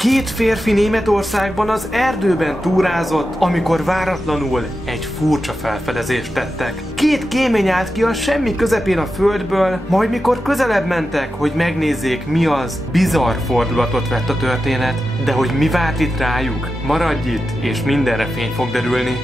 Két férfi Németországban az erdőben túrázott, amikor váratlanul egy furcsa felfedezést tettek. Két kémény állt ki a semmi közepén a földből, majd mikor közelebb mentek, hogy megnézzék mi az, bizarr fordulatot vett a történet. De hogy mi várt itt rájuk, maradj itt, és mindenre fény fog derülni.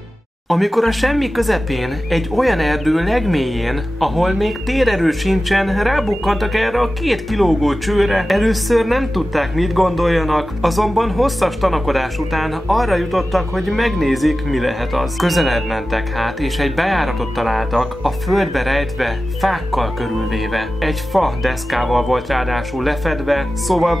Amikor a semmi közepén, egy olyan erdő legmélyén, ahol még térerő sincsen, rábukkantak erre a két kilógó csőre, először nem tudták mit gondoljanak, azonban hosszas tanakodás után arra jutottak, hogy megnézik, mi lehet az. Közelebb mentek hát, és egy bejáratot találtak, a földbe rejtve, fákkal körülvéve. Egy fa deszkával volt ráadásul lefedve, szóval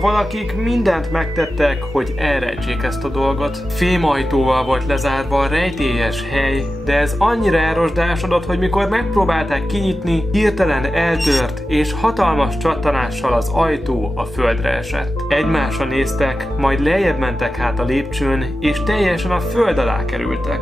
valakik mindent megtettek, hogy elrejtsék ezt a dolgot. Fémajtóval volt lezárva a rejtélyes hely, hely, de ez annyira elrosdásodott, hogy mikor megpróbálták kinyitni, hirtelen eltört, és hatalmas csattanással az ajtó a földre esett. Egymásra néztek, majd lejjebb mentek hát a lépcsőn, és teljesen a föld alá kerültek.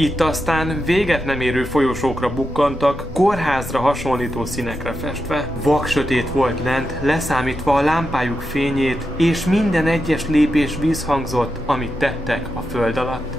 Itt aztán véget nem érő folyosókra bukkantak, kórházra hasonlító színekre festve. Vak sötét volt lent, leszámítva a lámpájuk fényét, és minden egyes lépés vízhangzott, amit tettek a föld alatt.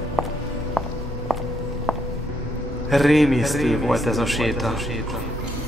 Rémisztő volt ez a séta.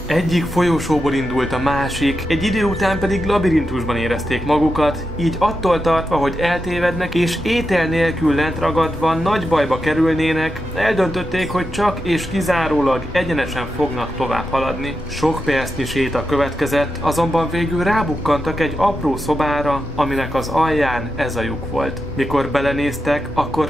Egyik folyósóból indult a másik, egy idő után pedig labirintusban érezték magukat, így attól tartva, hogy eltévednek és étel nélkül lent ragadva nagy bajba kerülnének, eldöntötték, hogy csak és kizárólag egyenesen fognak tovább haladni. Sok percnyi séta következett, azonban végül rábukkantak egy apró szobára, aminek az alján ez a lyuk volt. Mikor belenéztek, akkor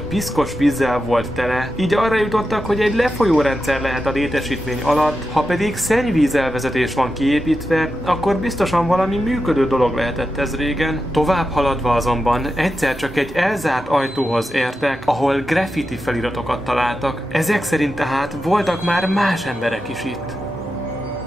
piszkos vízzel volt tele, így arra jutottak, hogy egy lefolyórendszer lehet a létesítmény alatt, ha pedig szennyvíz vízelvezetés van kiépítve, akkor biztosan valami működő dolog lehetett ez régen. Tovább haladva azonban egyszer csak egy elzárt ajtóhoz értek, ahol graffiti feliratokat találtak. Ezek szerint tehát voltak már más emberek is itt.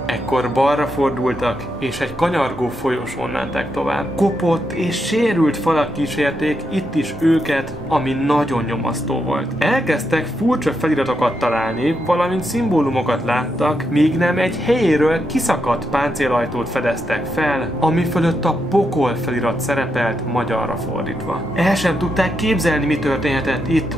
Ekkor balra fordultak, és egy kanyargó folyosón mentek tovább. Kopott és sérült falak kísérték itt is őket, ami nagyon nyomasztó volt. Elkezdtek furcsa feliratokat találni, valamint szimbólumokat láttak, míg nem egy helyéről kiszakadt páncélajtót fedeztek fel, ami fölött a pokol felirat szerepelt magyarra fordítva. El sem tudták képzelni, mi történhetett itt,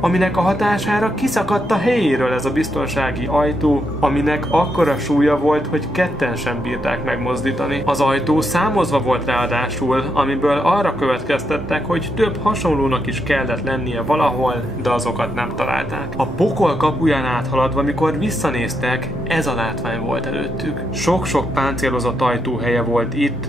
aminek a hatására kiszakadt a helyéről ez a biztonsági ajtó, aminek akkora súlya volt, hogy ketten sem bírták megmozdítani. Az ajtó számozva volt ráadásul, amiből arra következtettek, hogy több hasonlónak is kellett lennie valahol, de azokat nem találták. A pokol kapuján áthaladva, mikor visszanéztek, ez a látvány volt előttük. Sok-sok páncélozott ajtóhelye volt itt,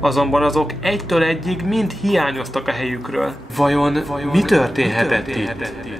azonban azok egytől egyig mind hiányoztak a helyükről. Vajon, Vajon mi történhetett, mi történhetett itt? itt?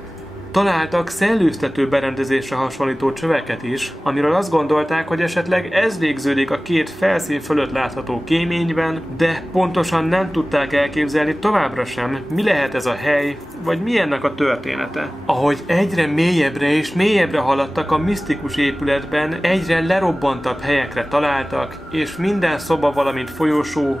Találtak szellőztető berendezésre hasonlító csöveket is, amiről azt gondolták, hogy esetleg ez végződik a két felszín fölött látható kéményben, de pontosan nem tudták elképzelni továbbra sem, mi lehet ez a hely, vagy mi ennek a története. Ahogy egyre mélyebbre és mélyebbre haladtak a misztikus épületben, egyre lerobbantabb helyekre találtak, és minden szoba, valamint folyosó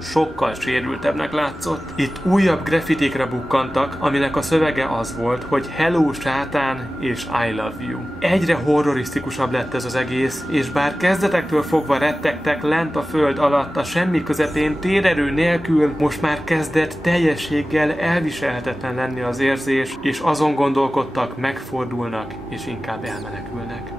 sokkal sérültebbnek látszott. Itt újabb graffitikre bukkantak, aminek a szövege az volt, hogy Hello sátán és I love you. Egyre horrorisztikusabb lett ez az egész, és bár kezdetektől fogva rettegtek lent a föld alatt a semmi közepén térerő nélkül, most már kezdett teljességgel elviselhetetlen lenni az érzés, és azon gondolkodtak, megfordulnak, és inkább elmenekülnek.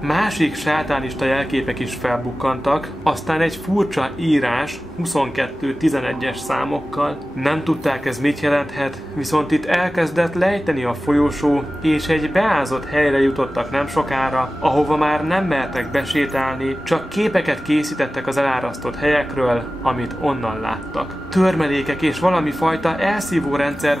Másik sátánista jelképek is felbukkantak, aztán egy furcsa írás 22-11-es számokkal. Nem tudták ez mit jelenthet, viszont itt elkezdett lejteni a folyosó, és egy beázott helyre jutottak nem sokára, ahova már nem mertek besétálni, csak képeket készítettek az elárasztott helyekről, amit onnan láttak. Törmelékek és valami fajta elszívó rendszer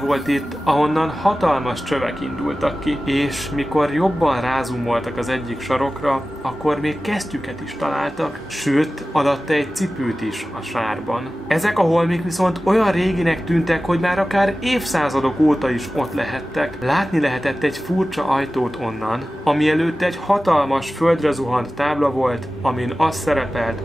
volt itt, ahonnan hatalmas csövek indultak ki, és mikor jobban rázumoltak az egyik sarokra, akkor még kesztyüket is találtak, sőt, adatta egy cipőt is a sárban. Ezek a holmik viszont olyan réginek tűntek, hogy már akár évszázadok óta is ott lehettek. Látni lehetett egy furcsa ajtót onnan, ami előtt egy hatalmas földre zuhant tábla volt, amin az szerepelt,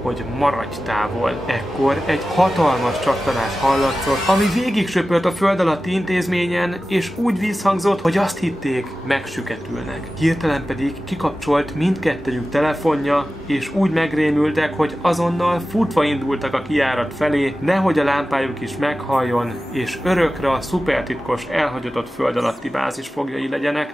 hogy maradj távol. Ekkor egy hatalmas csattanás hallatszott, ami végig söpört a föld alatti intézményen, és úgy vízhangzott, hogy azt hitték, megsüketülnek. Hirtelen pedig kikapcsolt mindkettőjük telefonja, és úgy megrémültek, hogy azonnal futva indultak a kiárat felé, nehogy a lámpájuk is meghalljon, és örökre a szupertitkos elhagyatott föld alatti bázis fogjai legyenek.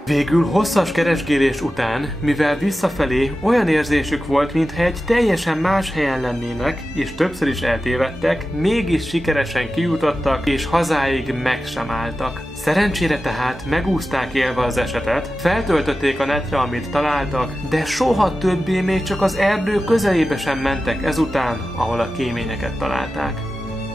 Végül hosszas keresgélés után, mivel visszafelé olyan érzésük volt, mintha egy teljesen más helyen lennének, és többször is eltévedtek, mégis sikeresen kijutottak, és hazáig meg sem álltak. Szerencsére tehát megúzták élve az esetet, feltöltötték a netre, amit találtak, de soha többé még csak az erdő közelébe sem mentek ezután, ahol a kéményeket találták.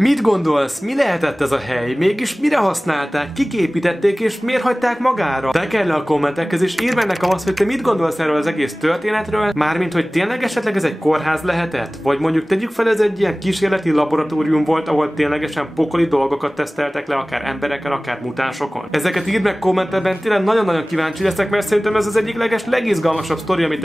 Mit gondolsz, mi lehetett ez a hely? Mégis mire használták? Kik építették és miért hagyták magára? Te kell le a kommentekhez és írd meg nekem azt, hogy te mit gondolsz erről az egész történetről, mármint hogy tényleg esetleg ez egy kórház lehetett? Vagy mondjuk tegyük fel ez egy ilyen kísérleti laboratórium volt, ahol ténylegesen pokoli dolgokat teszteltek le, akár embereken, akár mutánsokon. Ezeket írd meg kommentekben, tényleg nagyon-nagyon kíváncsi leszek, mert szerintem ez az egyik leges, legizgalmasabb sztori, amit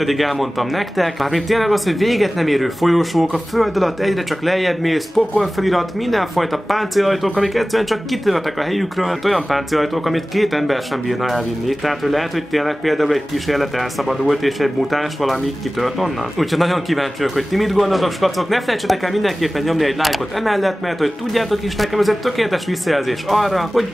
eddig elmondtam nektek. Mármint tényleg az, hogy véget nem érő folyosók, a föld alatt egyre csak lejjebb mész, pokol felirat, mindenfajta páncélajtók, amik egyszerűen csak kitörtek a helyükről, hát olyan páncélajtók, amit két ember sem bírna elvinni. Tehát, hogy lehet, hogy tényleg például egy kísérlet elszabadult, és egy mutáns valami kitört onnan. Úgyhogy nagyon kíváncsi vagyok, hogy ti mit gondoltok, skacok. Ne felejtsetek el mindenképpen nyomni egy lájkot emellett, mert hogy tudjátok is, nekem ez egy tökéletes visszajelzés arra, hogy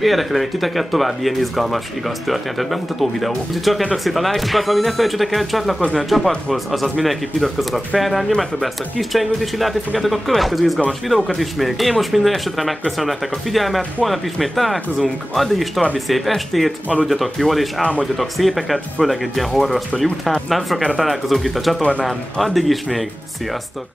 érdekel még titeket további ilyen izgalmas, igaz történetet bemutató videó. Úgyhogy csapjátok szét a lájkokat, ami ne felejtsetek el csatlakozni a csapathoz, azaz mindenki iratkozzatok fel rám, nyomjátok be ezt a kis csengőt, és így látni fogjátok a következő izgalmas videókat is még. Én most minden esetre megköszönöm nektek a figyelmet, holnap ismét találkozunk, addig is további szép estét, aludjatok jól és álmodjatok szépeket, főleg egy ilyen horror sztori után. Nem sokára találkozunk itt a csatornán, addig is még, sziasztok!